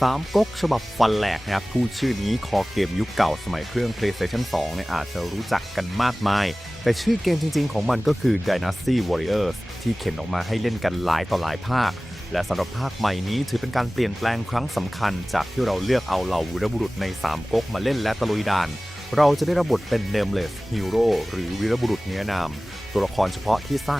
สามก๊กฉบับฟันแหลกนะครับพูดชื่อนี้คอเกมยุคเก่าสมัยเครื่อง PlayStation 2เนี่ยอาจจะรู้จักกันมากมาย แต่ชื่อเกมจริงๆ ของมันก็คือ Dynasty Warriors ที่เข็นออกมาให้เล่นกันหลายต่อหลายภาค และสำหรับภาคใหม่นี้ถือเป็นการเปลี่ยนแปลงครั้งสำคัญ จากที่เราเลือกเอาเหล่าวีรบุรุษในสามก๊กมาเล่นและตะลุยด่าน เราจะได้รับบทเป็น Nameless Hero หรือวีรบุรุษเนื้อนามตัวละครเฉพาะที่สร้า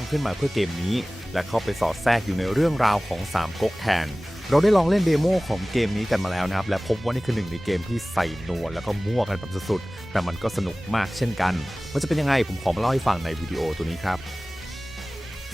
งขึ้นมาเพื่อเกมนี้ และเข้าไปสอดแทรกอยู่ในเรื่องราวของสามก๊กแทน เราได้ลองเล่นเดโมของเกมนี้กันมาแล้วนะครับ และพบว่านี่คือหนึ่งในเกมที่ใส่นวลแล้วก็มั่วกันแบบสุดๆ แต่มันก็สนุกมากเช่นกัน มันจะเป็นยังไงผมขอมาเล่าให้ฟังในวิดีโอตัวนี้ครับ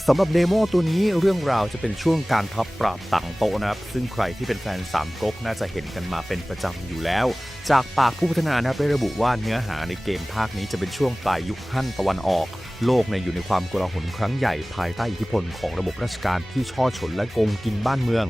สำหรับเดโมตัวนี้เรื่องราวจะเป็นช่วงการทับปราบต่างโตนะครับ ซึ่งใครที่เป็นแฟนสามก๊กน่าจะเห็นกันมาเป็นประจำอยู่แล้ว จากปากผู้พัฒนานะครับได้ระบุว่าเนื้อหาในเกมภาคนี้จะเป็นช่วงปลายยุคฮั่นตะวันออก โลกในอยู่ในความโกลาหลครั้งใหญ่ภายใต้อิทธิพลของระบบราชการที่ช่อฉนและโกงกินบ้านเมือง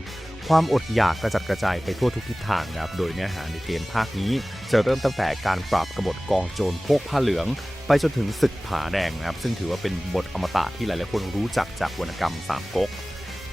ความอดอยากกระจัดกระจายไปทั่วทุกทิศทางนะครับ โดยเนื้อหาในเกมภาคนี้ จะเริ่มตั้งแต่การปราบกบฏกองโจรพวกผ้าเหลือง ไปจนถึงศึกผาแดงนะครับ ซึ่งถือว่าเป็นบทอมตะที่หลายๆคนรู้จักจากวรรณกรรมสามก๊ก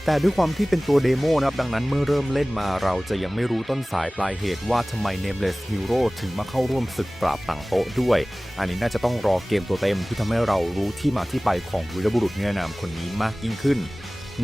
แต่ด้วยความที่เป็นตัวเดโมนะครับ ดังนั้นเมื่อเริ่มเล่นมาเราจะยังไม่รู้ต้นสายปลายเหตุว่าทำไม Nameless Hero ถึงมาเข้าร่วมศึกปราบต่างโต๊ะด้วย อันนี้น่าจะต้องรอเกมตัวเต็มที่ทำให้เรารู้ที่มาที่ไปของวีรบุรุษเนื้อนามคนนี้มากยิ่งขึ้น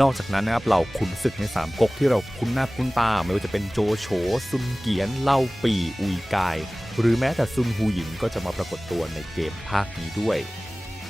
นอกจากนั้นนะครับเราขุนศึกในสามก๊กที่เราคุ้นหน้าคุ้นตา ไม่ว่าจะเป็นโจโฉซุนเกียน เล่าปีอุยกาย หรือแม้แต่ซุนฮูหยินก็จะมาปรากฏตัวในเกมภาคนี้ด้วย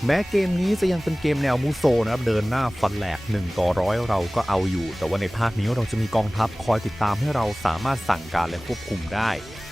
แม้เกมนี้จะยังเป็นเกมแนวมูโซนะครับเดินหน้าฟันแหลก1ต่อร้อยเราก็เอาอยู่ แต่ว่าในภาคนี้เราจะมีกองทัพคอยติดตามให้เราสามารถสั่งการและควบคุมได้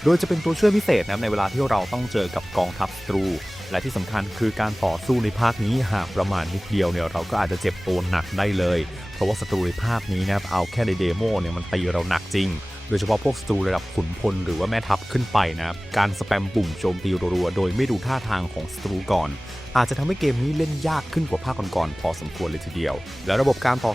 โดยจะเป็นตัวช่วยพิเศษนะครับในเวลาที่เราต้องเจอกับกองทัพศัตรู และที่สำคัญคือการต่อสู้ในภาคนี้หากประมาณนิดเดียวเนี่ยเราก็อาจจะเจ็บตัวหนักได้เลย เพราะว่าศัตรูในภาคนี้นะครับเอาแค่ในเดโมเนี่ยมันตีเราหนักจริง โดยเฉพาะพวกศัตรูระดับขุนพลหรือว่าแม่ทัพขึ้นไปนะครับการสแปมปุ่มโจมตีรัวๆโดยไม่ดูท่าทางของศัตรูก่อนอาจจะทำให้เกมนี้เล่นยากขึ้นกว่าภาคก่อนๆพอสมควรเลยทีเดียว และระบบการต่อ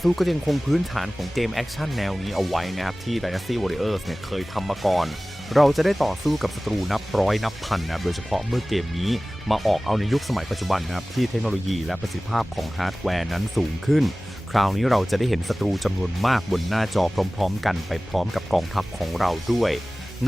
สู้ก็ยังคงพื้นฐานของเกมแอคชั่นแนวนี้เอาไว้นะครับที่ Dynasty Warriors เนี่ยเคยทำมาก่อน เราจะได้ต่อสู้กับศัตรูนับร้อยนับพันนะครับโดยเฉพาะเมื่อเกมนี้มาออกเอาในยุคสมัยปัจจุบันนะครับที่เทคโนโลยีและประสิทธิภาพของฮาร์ดแวร์นั้นสูงขึ้น คราวนี้เราจะได้เห็นศัตรูจำนวนมากบนหน้าจอพร้อม ๆ กันไปพร้อมกับกองทัพของเราด้วย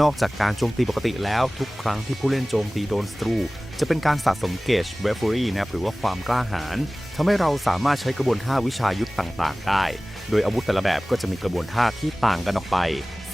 นอกจากการโจมตีปกติแล้วทุกครั้งที่ผู้เล่นโจมตีโดนศัตรู จะเป็นการสะสมเกจเวฟ r รี่นะครับหรือว่าความกล้าหาญทำให้เราสามารถใช้กระบวนท่าวิชายุทธต่าง ๆ ได้ โดยอาวุธแต่ละแบบก็จะมีกระบวนท่าที่ต่างกันออกไป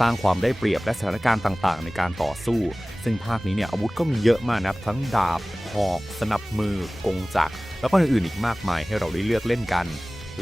สร้างความได้เปรียบและสถานการณ์ต่างๆ ในการต่อสู้ ซึ่งภาคนี้เนี่ยอาวุธก็มีเยอะมากนะทั้งดาบหอก สนับมือกงจักรแล้วก็อื่นๆอีกมากมายให้เราได้เลือกเล่นกัน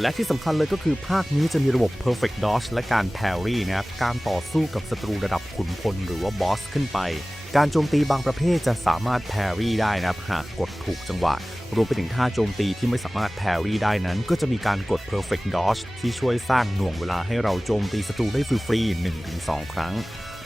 และที่สำคัญเลยก็คือภาคนี้จะมีระบบ perfect dodge และการ parry นะครับ การต่อสู้กับศัตรูระดับขุนพลหรือว่าบอสขึ้นไป การโจมตีบางประเภทจะสามารถ parry ได้นะครับ หากกดถูกจังหวะ รวมไปถึงท่าโจมตีที่ไม่สามารถ parry ได้นั้น ก็จะมีการกด perfect dodge ที่ช่วยสร้างหน่วงเวลาให้เราโจมตีศัตรูได้ฟรีๆ1-2 ครั้ง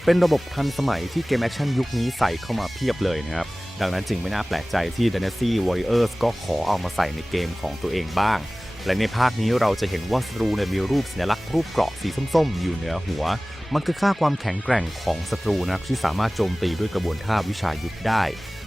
เป็นระบบทันสมัยที่เกมแอคชั่นยุคนี้ใส่เข้ามาเพียบเลยนะครับ ดังนั้นจึงไม่น่าแปลกใจที่ Dynasty Warriors ก็ขอเอามาใส่ในเกมของตัวเองบ้าง และในภาคนี้เราจะเห็นว่าศัตรูเนี่ยมีรูปสัญลักษณ์รูปเกราะสีส้มๆ อยู่เหนือหัว มันคือค่าความแข็งแกร่งของศัตรูนะครับที่สามารถโจมตีด้วยกระบวนท่าวิชายุทธได้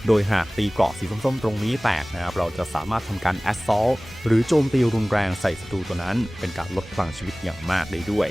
โดยหากตีเกราะสีส้มๆ ตรงนี้แตกนะครับเราจะสามารถทำการ assault หรือโจมตีรุนแรงใส่ศัตรูตัวนั้น เป็นการลดพลังชีวิตอย่างมากได้ด้วย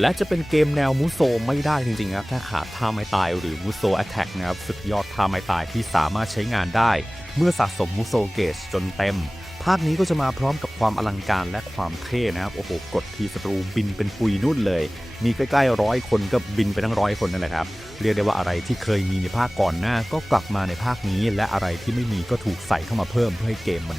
และจะเป็นเกมแนวมูโซไม่ได้จริงๆครับถ้าขาดท่าไม้ตายหรือมูโซแอตแทกนะครับสุดยอดท่าไม้ตายที่สามารถใช้งานได้ เมื่อสะสมมูโซเกจจนเต็ม ภาคนี้ก็จะมาพร้อมกับความอลังการและความเท่นะครับ โอ้โห กดทีศัตรูบินเป็นปุยนุ่นเลย มีใกล้ๆร้อยคนก็บินไปทั้งร้อยคนนั่นแหละครับ เรียกได้ว่าอะไรที่เคยมีในภาคก่อนหน้า ก็กลับมาในภาคนี้ และอะไรที่ไม่มีก็ถูกใส่เข้ามาเพิ่มเพื่อให้เกมมัน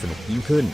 สนุกยิ่งขึ้น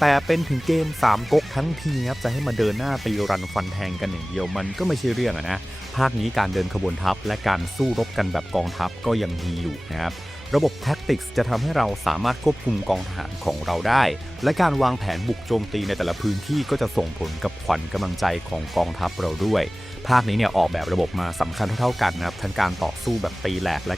แต่เป็นถึงเกม 3ก๊กทั้งทีครับจะให้มาเดินหน้าตีรันฟันแทงกันอย่างเดียวมันก็ไม่ใช่เรื่องอะนะ ภาคนี้การเดินขบวนทัพและการสู้รบกันแบบกองทัพก็ยังมีอยู่นะครับ ระบบแท็กติกส์จะทำให้เราสามารถควบคุมกองทหารของเราได้ และการวางแผนบุกโจมตีในแต่ละพื้นที่ก็จะส่งผลกับขวัญกำลังใจของกองทัพเราด้วย ภาคนี้เนี่ยออกแบบระบบมาสำคัญเท่าๆกันนะครับทั้งการต่อสู้แบบตีแหลกและ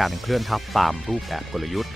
การเคลื่อนทัพตามรูปแบบกลยุทธ์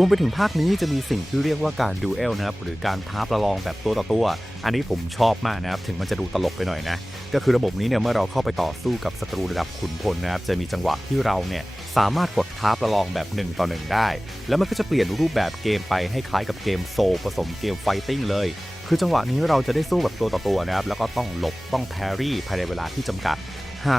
รวมไปถึงภาคนี้จะมีสิ่งที่เรียกว่าการดูเอลนะครับหรือการท้าประลองแบบตัวต่อตัว อันนี้ผมชอบมากนะครับถึงมันจะดูตลกไปหน่อยนะก็คือระบบนี้เนี่ยเมื่อเราเข้าไปต่อสู้กับศัตรูระดับขุนพลนะครับจะมีจังหวะที่เราเนี่ยสามารถกดท้าประลองแบบ 1 ต่อ 1 ได้ แล้วมันก็จะเปลี่ยนรูปแบบเกมไปให้คล้ายกับเกมโซลผสมเกมไฟติ้งเลย คือจังหวะนี้เราจะได้สู้แบบตัวต่อตัวนะครับแล้วก็ต้องหลบต้องแพรี่ภายในเวลาที่จำกัด หา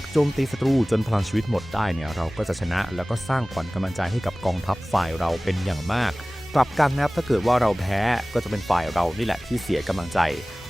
กโจมตีศัตรูจนพลังชีวิตหมดได้เนี่ยเราก็จะชนะแล้วก็สร้างขวัญกำลังใจให้กับกองทัพฝ่ายเราเป็นอย่างมากกลับกันนะครับถ้าเกิดว่าเราแพ้ก็จะเป็นฝ่ายเรานี่แหละที่เสียกำลังใจ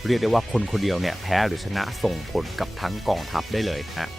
เรียกได้ว่าคนคนเดียวเนี่ยแพ้หรือชนะส่งผลกับทั้งกองทัพได้เลยฮะ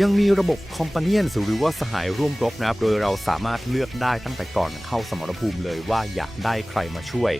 ยังมีระบบคอม p าเนียนหรือว่าสหายร่วมรบนะครับ โดยเราสามารถเลือกได้ตั้งแต่ก่อนเข้าสมรภูมิเลยว่าอยากได้ใครมาช่วย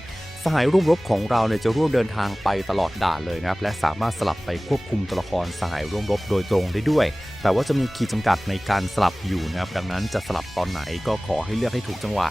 หายร่วมรบของเราเนี่ยจะร่วมเดินทางไปตลอดด่านเลยนะครับและสามารถสลับไปควบคุมตัวละครสหายร่วมรบโดยตรงได้ด้วย แต่ว่าจะมีขีดจำกัดในการสลับอยู่นะครับดังนั้นจะสลับตอนไหนก็ขอให้เลือกให้ถูกจังหวะ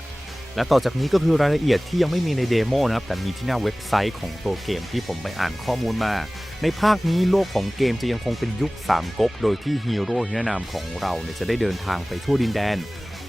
และต่อจากนี้ก็คือรายละเอียดที่ยังไม่มีในเดโมนะครับแต่มีที่หน้าเว็บไซต์ของตัวเกมที่ผมไปอ่านข้อมูลมา ในภาคนี้โลกของเกมจะยังคงเป็นยุคสามก๊กโดยที่ฮีโร่ที่แนะนำของเราเนี่ยจะได้เดินทางไปทั่วดินแดน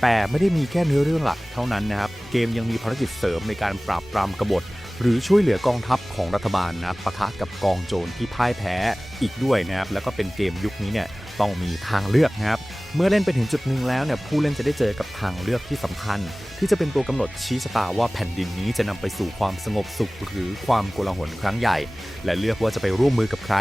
แต่ไม่ได้มีแค่เนื้อเรื่องหลักเท่านั้นนะครับ เกมยังมีภารกิจเสริมในการปราบปรามกบฏ หรือช่วยเหลือกองทัพของรัฐบาลนะครับปะทะกับกองโจรที่พ่ายแพ้อีกด้วยนะครับแล้วก็เป็นเกมยุคนี้เนี่ยต้องมีทางเลือกนะครับเมื่อเล่นไปถึงจุดหนึ่งแล้วเนี่ยผู้เล่นจะได้เจอกับทางเลือกที่สำคัญ ที่จะเป็นตัวกำหนดชี้ชะตาว่าแผ่นดินนี้จะนำไปสู่ความสงบสุข หรือความโกลาหลครั้งใหญ่ และเลือกว่าจะไปร่วมมือกับใคร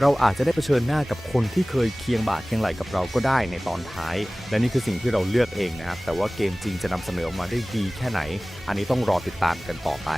เราอาจจะได้เผชิญหน้ากับคนที่เคยเคียงบ่าเคียงไหลกับเราก็ได้ในตอนท้าย และนี่คือสิ่งที่เราเลือกเองนะครับแต่ว่าเกมจริงจะนำเสนอออกมาได้ดีแค่ไหน อันนี้ต้องรอติดตามกันต่อไป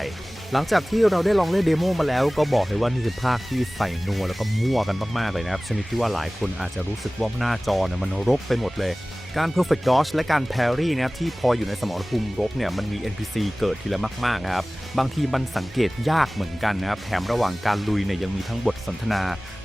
หลังจากที่เราได้ลองเล่นเดโมมาแล้วก็บอกเลยว่านี่คือภาคที่ใส่นัวแล้วก็มั่วกันมากๆเลยนะครับชนิดที่ว่าหลายคนอาจจะรู้สึกว่าหน้าจอเนี่ยมันรกไปหมดเลย การ perfect dodge และการ parry นะครับที่พออยู่ในสมรภูมิรบเนี่ยมันมี NPC เกิดทีละมากๆนะครับบางทีมันสังเกตยากเหมือนกันนะครับแถมระหว่างการลุยเนี่ยยังมีทั้งบทสนทนา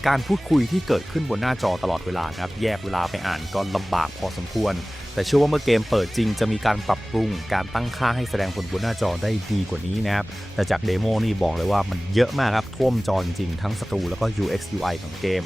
การพูดคุยที่เกิดขึ้นบนหน้าจอตลอดเวลานะครับแยกเวลาไปอ่านก็ลำบากพอสมควร แต่เชื่อว่าเมื่อเกมเปิดจริงจะมีการปรับปรุงการตั้งค่าให้แสดงผลบนหน้าจอได้ดีกว่านี้นะครับแต่จากเดโมนี่บอกเลยว่ามันเยอะมากครับท่วมจอจริงทั้งศัตรูแล้วก็ UX UI ของเกม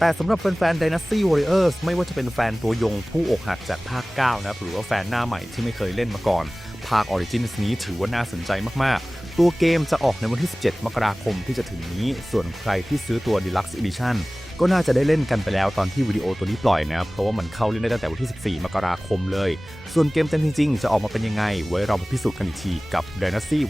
แต่สำหรับแฟนๆ Dynasty Warriors ไม่ว่าจะเป็นแฟนตัวยงผู้อกหักจากภาค 9 นะครับ หรือว่าแฟนหน้าใหม่ที่ไม่เคยเล่นมาก่อน ภาค Origins นี้ถือว่าน่าสนใจมากๆ ตัวเกมจะออกในวันที่ 17 มกราคมที่จะถึงนี้ ส่วนใครที่ซื้อตัว Deluxe Edition ก็น่าจะได้เล่นกันไปแล้วตอนที่วิดีโอตัวนี้ปล่อยนะครับ เพราะว่ามันเข้าเล่นได้ตั้งแต่วันที่ 14 มกราคมเลย ส่วนเกมเต็มจริงๆ จะออกมาเป็นยังไง ไว้เรามาพิสูจน์กันอีกทีกับ Dynasty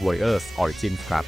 Warriors Origins ครับ